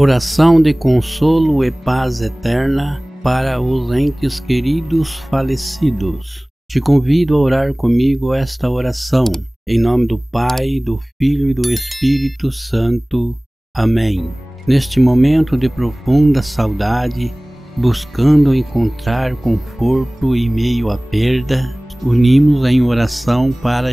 Oração de consolo e paz eterna para os entes queridos falecidos. Te convido a orar comigo esta oração, em nome do Pai, do Filho e do Espírito Santo. Amém. Neste momento de profunda saudade, buscando encontrar conforto em meio à perda, unimos em oração para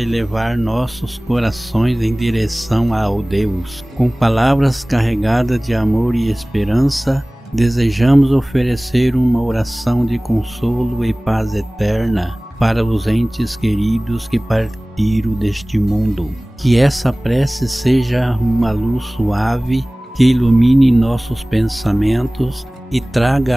elevar nossos corações em direção ao Deus. Com palavras carregadas de amor e esperança, desejamos oferecer uma oração de consolo e paz eterna para os entes queridos que partiram deste mundo. Que essa prece seja uma luz suave que ilumine nossos pensamentos e traga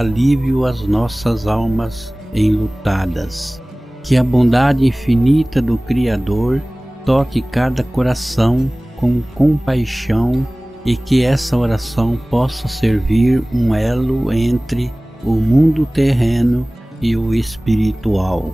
alívio às nossas almas enlutadas. Que a bondade infinita do Criador toque cada coração com compaixão e que essa oração possa servir um elo entre o mundo terreno e o espiritual.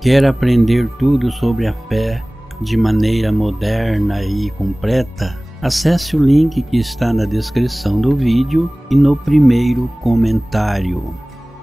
Quer aprender tudo sobre a fé de maneira moderna e completa? Acesse o link que está na descrição do vídeo e no primeiro comentário.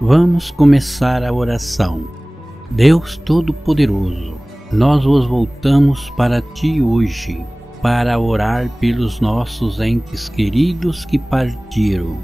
Vamos começar a oração. Deus Todo-Poderoso, nós vos voltamos para Ti hoje, para orar pelos nossos entes queridos que partiram.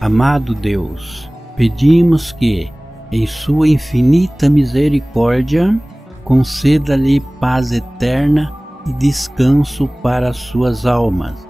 Amado Deus, pedimos que, em Sua infinita misericórdia, conceda-lhe paz eterna e descanso para suas almas.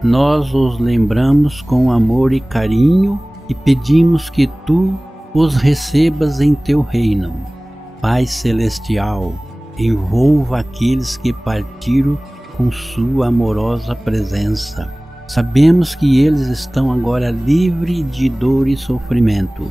Nós os lembramos com amor e carinho e pedimos que tu os recebas em teu reino. Pai celestial, envolva aqueles que partiram com sua amorosa presença. Sabemos que eles estão agora livres de dor e sofrimento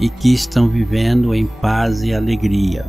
e que estão vivendo em paz e alegria.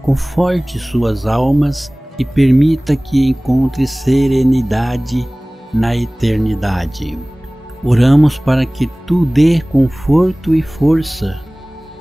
Conforte suas almas e permita que encontre serenidade na eternidade. Oramos para que tu dê conforto e força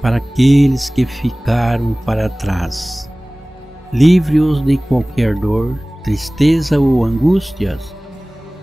para aqueles que ficaram para trás. Livre-os de qualquer dor, tristeza ou angústias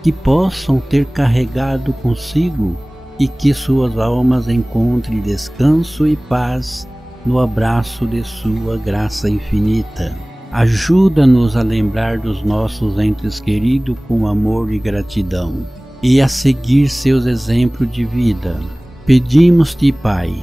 que possam ter carregado consigo e que suas almas encontrem descanso e paz no abraço de sua graça infinita. Ajuda-nos a lembrar dos nossos entes queridos com amor e gratidão e a seguir seus exemplos de vida. Pedimos-te, Pai,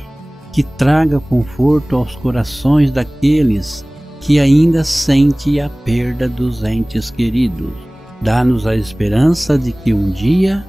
que traga conforto aos corações daqueles que ainda sentem a perda dos entes queridos. Dá-nos a esperança de que um dia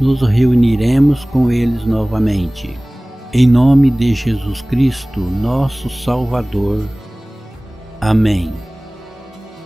nos reuniremos com eles novamente. Em nome de Jesus Cristo, nosso Salvador. Amém.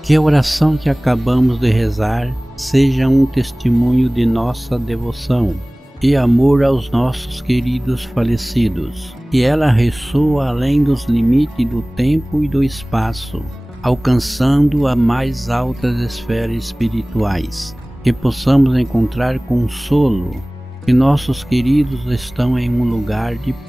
Que a oração que acabamos de rezar seja um testemunho de nossa devoção e amor aos nossos queridos falecidos. Que ela ressoa além dos limites do tempo e do espaço, alcançando as mais altas esferas espirituais. Que possamos encontrar consolo, que nossos queridos estão em um lugar de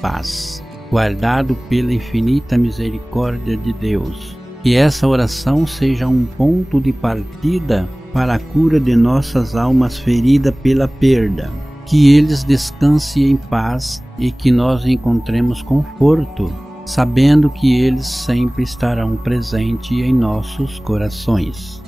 paz, guardado pela infinita misericórdia de Deus que essa oração seja um ponto de partida para a cura de nossas almas feridas pela perda. Que eles descansem em paz e que nós encontremos conforto, sabendo que eles sempre estarão presentes em nossos corações.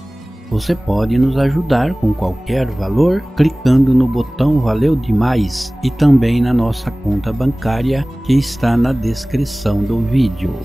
Você pode nos ajudar com qualquer valor clicando no botão Valeu Demais e também na nossa conta bancária que está na descrição do vídeo.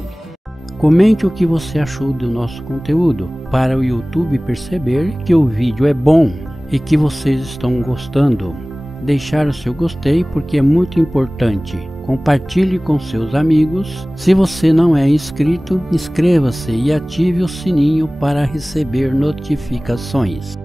Comente o que você achou do nosso conteúdo para o YouTube perceber que o vídeo é bom e que vocês estão gostando. Deixar o seu gostei porque é muito importante. Compartilhe com seus amigos. Se você não é inscrito, inscreva-se e ative o sininho para receber notificações.